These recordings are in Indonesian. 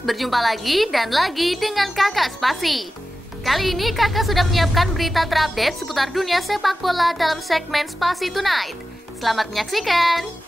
Berjumpa lagi dan lagi dengan kakak Spasi. Kali ini kakak sudah menyiapkan berita terupdate seputar dunia sepak bola dalam segmen Spasi Tonight. Selamat menyaksikan!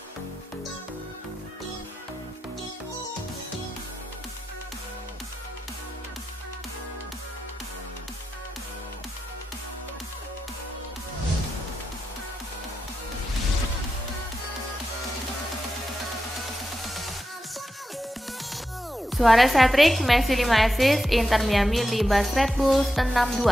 Suarez hat-trick, Messi 5 assist, Inter Miami libas Red Bulls 6-2.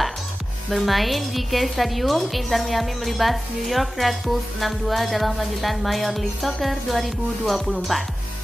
Bermain di K Stadium, Inter Miami melibas New York Red Bulls 6-2 dalam lanjutan Major League Soccer 2024.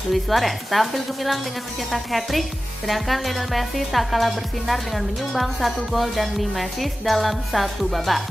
Luis Suarez tampil gemilang dengan mencetak hat-trick, sedangkan Lionel Messi tak kalah bersinar dengan menyumbang satu gol dan 5 assist dalam satu babak.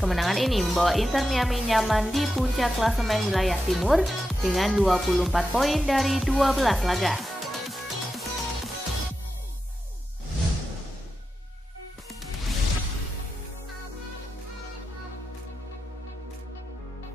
Kemenangan ini membawa Inter Miami nyaman di puncak klasemen wilayah timur dengan 24 poin dari 12 laga.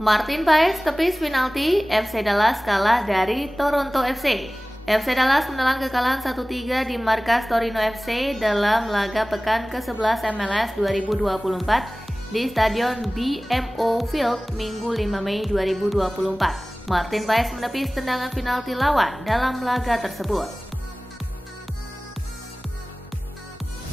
Martin Paes tepis penalti, FC Dallas kalah dari Toronto FC. FC Dallas menelan kekalahan 1-3 di markas Torino FC dalam laga pekan ke-11 MLS 2024 di Stadion BMO Field Minggu 5 Mei 2024. Martin Paes menepis tendangan penalti lawan dalam laga tersebut.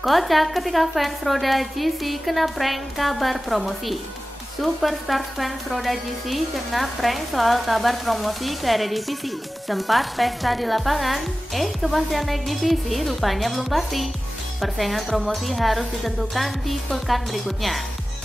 Kocak ketika fans Roda GC kena prank kabar promosi. Superstar fans Roda GC kena prank soal kabar promosi ke Eredivisie. Sempat pesta di lapangan, eh kepastian naik divisi rupanya belum pasti. Persaingan promosi harus ditentukan di pekan berikutnya.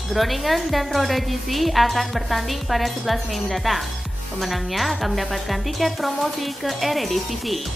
Groningen dan Roda GC akan bertanding pada 11 Mei mendatang. Pemenangnya akan mendapatkan tiket promosi ke Eredivisie.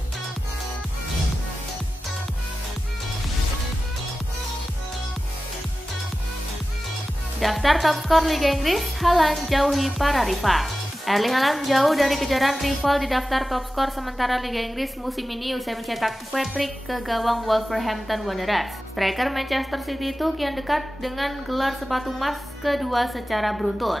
Daftar top skor Liga Inggris, Haaland jauhi para rival. Erling Haaland jauh dari kejaran rival di daftar top skor sementara Liga Inggris musim ini usai mencetak hat-trick ke gawang Wolverhampton Wanderers. Striker Manchester City itu kian dekat dengan gelar sepatu emas kedua secara beruntun.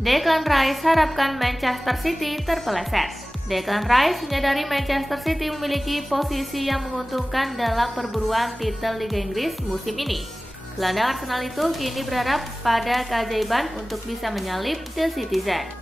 Declan Rice harapkan Manchester City terpeleset. Declan Rice menyadari Manchester City memiliki posisi yang menguntungkan dalam perburuan titel Liga Inggris musim ini. Gelandang Arsenal itu kini berharap pada keajaiban untuk bisa menyalip The Citizen.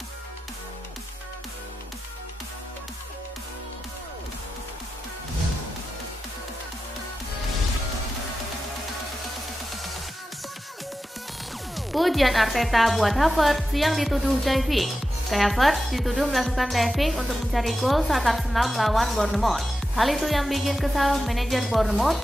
Pujian Arteta buat Havertz yang dituduh diving. Kai Havertz dituduh melakukan diving untuk mencari gol saat Arsenal melawan Bournemouth. Hal itu yang bikin kesal manajer Bournemouth,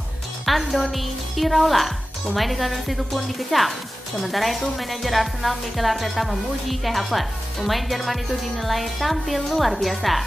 Andoni Iraola. Pemain di Gunners itu pun dikecam. Sementara itu, manajer Arsenal Mikel Arteta memuji Kai Havertz. Pemain Jerman itu dinilai tampil luar biasa.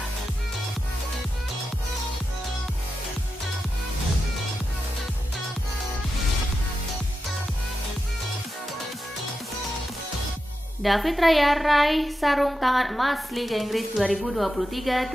David Raya raih sarung tangan emas Liga Inggris 2023-2024.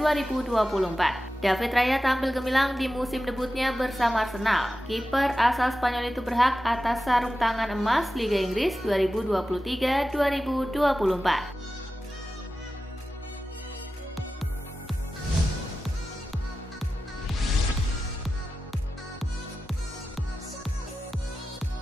David Raya tampil gemilang di musim debutnya bersama Arsenal. Kiper asal Spanyol itu berhak atas sarung tangan emas Liga Inggris 2023-2024.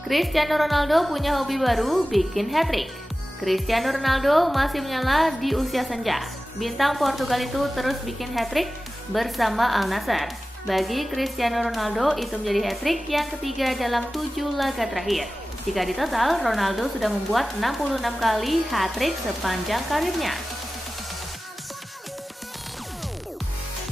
Cristiano Ronaldo punya hobi baru, bikin hat-trick. Cristiano Ronaldo masih menyala di usia senja. Bintang Portugal itu terus bikin hat-trick bersama Al Nassr. Bagi Cristiano Ronaldo itu menjadi hat-trick yang ketiga dalam tujuh laga terakhir. Jika ditotal, Ronaldo sudah membuat 66 kali hat-trick sepanjang karirnya.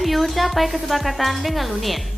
MU capai kesepakatan dengan Lunin.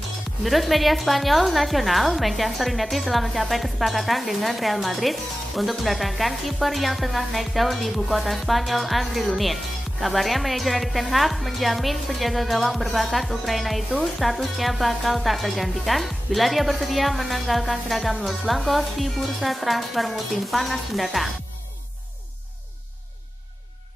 Menurut media Spanyol nasional, Manchester United telah mencapai kesepakatan dengan Real Madrid untuk mendatangkan kiper yang tengah naik daun di ibu kota Spanyol, Andre Lunin. Kabarnya manajer Erik Ten Hag menjamin penjaga gawang berbakat Ukraina itu statusnya bakal tak tergantikan bila dia bersedia menanggalkan seragam Los Blancos di bursa transfer musim panas mendatang.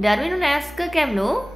Darwin Nunes ke Camp Nou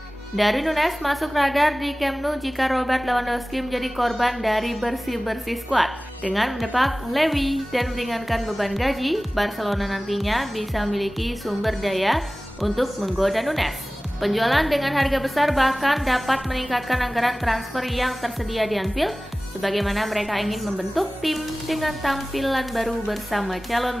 Darwin Nunes masuk radar di Camp Nou jika Robert Lewandowski menjadi korban dari bersih-bersih skuad. Dengan mendepak Lewi dan meringankan beban gaji, Barcelona nantinya bisa memiliki sumber daya untuk menggoda Nunes. Penjualan dengan harga besar bahkan dapat meningkatkan anggaran transfer yang tersedia di Anfield, sebagaimana mereka ingin membentuk tim dengan tampilan baru bersama calon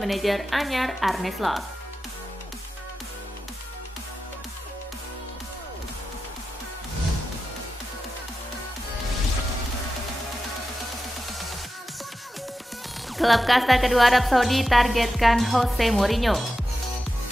manajer anyar Arne Slot. Klub kasta kedua Arab Saudi targetkan Jose Mourinho.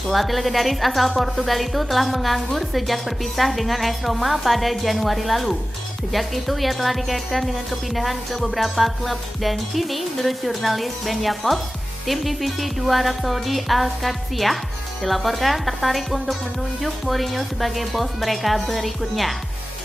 Pelatih legendaris asal Portugal itu telah menganggur sejak berpisah dengan AS Roma pada Januari lalu. Sejak itu ia telah dikaitkan dengan kepindahan ke beberapa klub dan kini menurut jurnalis Ben Jacobs, tim divisi 2 Arab Saudi Al-Qadsiyah dilaporkan tertarik untuk menunjuk Mourinho sebagai bos mereka berikutnya.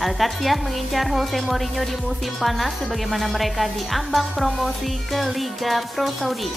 Alcatia mengincar Jose Mourinho di musim panas sebagaimana mereka diambang promosi ke Liga Pro Saudi.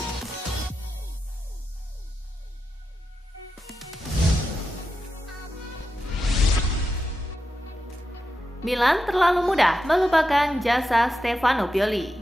Milan terlalu mudah melupakan jasa Stefano Pioli.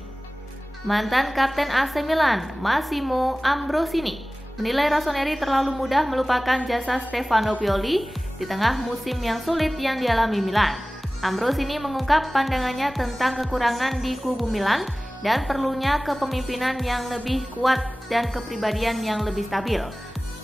Mantan kapten AC Milan, Massimo Ambrosini, menilai Rossoneri terlalu mudah melupakan jasa Stefano Pioli di tengah musim yang sulit yang dialami Milan. Ambrose ini mengungkap pandangannya tentang kekurangan di kubu Milan dan perlunya kepemimpinan yang lebih kuat dan kepribadian yang lebih stabil.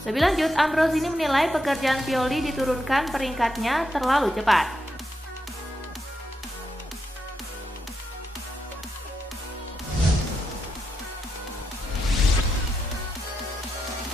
Lebih lanjut, Ambrose ini menilai pekerjaan Pioli diturunkan peringkatnya terlalu cepat.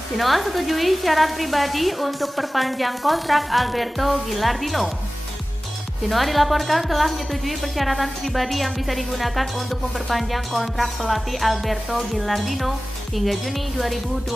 Genoa setujui syarat pribadi untuk perpanjang kontrak Alberto Gilardino. Genoa dilaporkan telah menyetujui persyaratan pribadi yang bisa digunakan untuk memperpanjang kontrak pelatih Alberto Gilardino hingga Juni 2026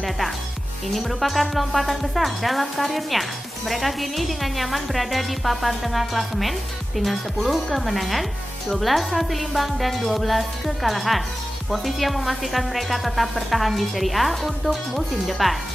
datang. Ini merupakan lompatan besar dalam karirnya. Mereka kini dengan nyaman berada di papan tengah klasemen dengan 10 kemenangan, 12 hasil imbang dan 12 kekalahan. Posisi yang memastikan mereka tetap bertahan di Serie A untuk musim depan.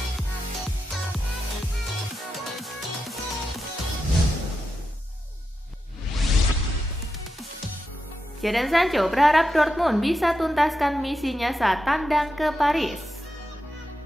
Jadon Sancho berharap Dortmund bisa tuntaskan misinya saat tandang ke Paris.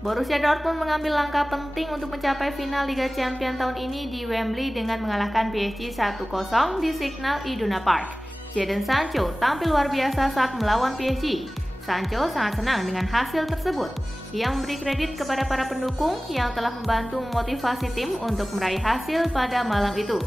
Borussia Dortmund mengambil langkah penting untuk mencapai final Liga Champions tahun ini di Wembley dengan mengalahkan PSG 1-0 di Signal Iduna Park. Jadon Sancho tampil luar biasa saat melawan PSG. Sancho sangat senang dengan hasil tersebut. Ia memberi kredit kepada para pendukung yang telah membantu memotivasi tim untuk meraih hasil pada malam itu.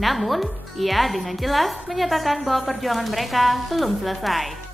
Namun, ia dengan jelas menyatakan bahwa perjuangan mereka belum selesai.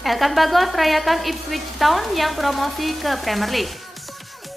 Elkan Bagot rayakan Ipswich Town yang promosi ke Premier League.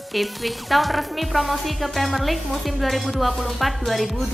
Ipswich Town resmi promosi ke Premier League musim 2024-2025.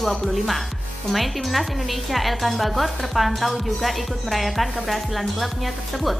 Pemain timnas Indonesia Elkan Bagot terpantau juga ikut merayakan keberhasilan klubnya tersebut.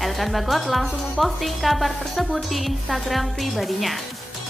Elkan Bagot langsung memposting kabar tersebut di Instagram pribadinya.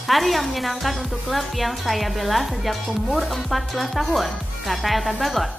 Hari yang menyenangkan untuk klub yang saya bela sejak umur 14 tahun, kata Elkan Bagot.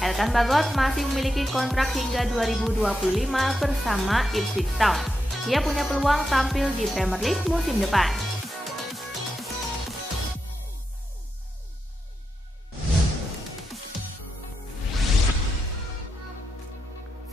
Elkan Bagot masih memiliki kontrak hingga 2025 bersama Ipswich Town. Ia punya peluang tampil di Premier League musim depan.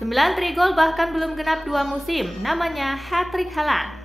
9 trigol bahkan belum genap dua musim, namanya hat-trick Haaland.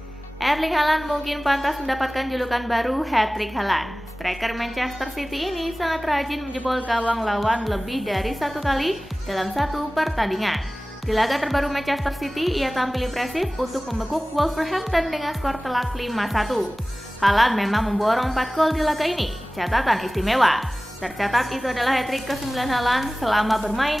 Erling Haaland mungkin pantas mendapatkan julukan baru hat-trick Haaland. Striker Manchester City ini sangat rajin menjebol gawang lawan lebih dari satu kali dalam satu pertandingan. Di laga terbaru Manchester City, ia tampil impresif untuk membekuk Wolverhampton dengan skor telak 5-1. Haaland memang memborong 4 gol di laga ini, catatan istimewa. Tercatat itu adalah hat-trick ke-9 Haaland selama bermain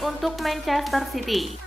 untuk Manchester City.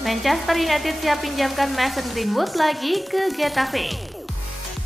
Manchester United siap pinjamkan Mason Greenwood lagi ke Getafe.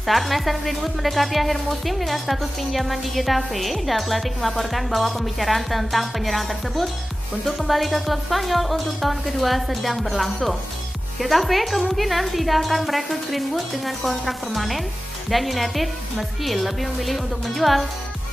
Saat Mason Greenwood mendekati akhir musim dengan status pinjaman di Getafe, The Athletic melaporkan bahwa pembicaraan tentang penyerang tersebut untuk kembali ke klub Spanyol untuk tahun kedua sedang berlangsung. Getafe kemungkinan tidak akan merekrut Greenwood dengan kontrak permanen dan United meski lebih memilih untuk menjual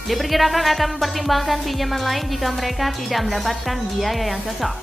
Diperkirakan akan mempertimbangkan pinjaman lain jika mereka tidak mendapatkan biaya yang cocok.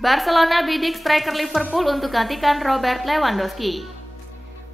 Barcelona bidik striker Liverpool untuk gantikan Robert Lewandowski.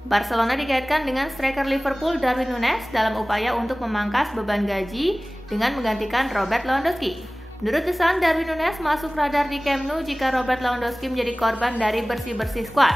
Barcelona dikaitkan dengan striker Liverpool Darwin Nunes dalam upaya untuk memangkas beban gaji dengan menggantikan Robert Lewandowski. Menurut The Darwin Nunes masuk radar di Camp Nou jika Robert Lewandowski menjadi korban dari bersih-bersih skuad.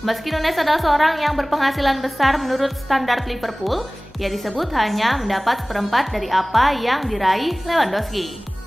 Meski Nunes adalah seorang yang berpenghasilan besar menurut standar Liverpool, ia disebut hanya mendapat seperempat dari apa yang diraih Lewandowski.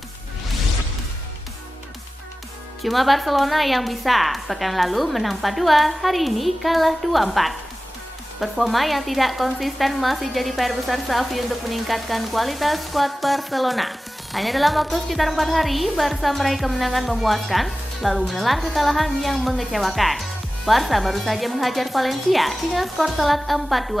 Cuma Barcelona yang bisa. Pekan lalu menang 4-2, hari ini kalah 2-4. Performa yang tidak konsisten masih jadi PR besar Xavi untuk meningkatkan kualitas skuad Barcelona. Hanya dalam waktu sekitar 4 hari, Barca meraih kemenangan memuaskan, lalu menelan kekalahan yang mengecewakan. Barca baru saja menghajar Valencia dengan skor telak 4-2.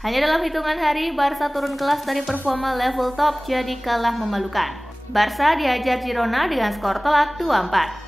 Hanya dalam hitungan hari, Barca turun kelas dari performa level top jadi kalah memalukan. Barca dihajar Girona dengan skor telak 2-4.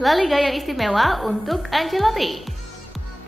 La Liga yang istimewa untuk Ancelotti.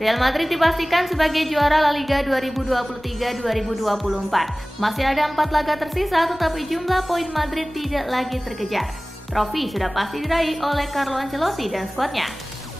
Real Madrid dipastikan sebagai juara La Liga 2023-2024. Masih ada empat laga tersisa tetapi jumlah poin Madrid tidak lagi terkejar. Trofi sudah pasti diraih oleh Carlo Ancelotti dan skuadnya.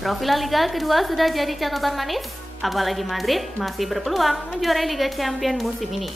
Trofi La Liga kedua sudah jadi catatan manis, apalagi Madrid masih berpeluang menjuarai Liga Champions musim ini.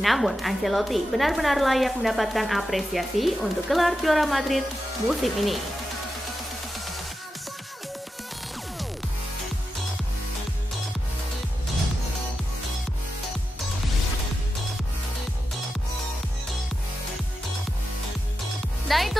Namun Ancelotti benar-benar layak mendapatkan apresiasi untuk gelar juara Madrid musim ini.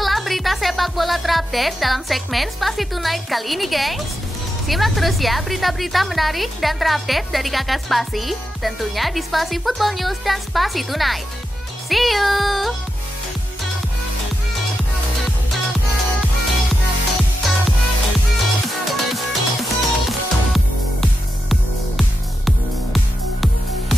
Itulah berita sepak bola terupdate dalam segmen Spasi Tonight kali ini gengs. Simak terus ya berita-berita menarik dan terupdate dari kakak Spasi, tentunya di Spasi Football News dan Spasi Tonight. See you!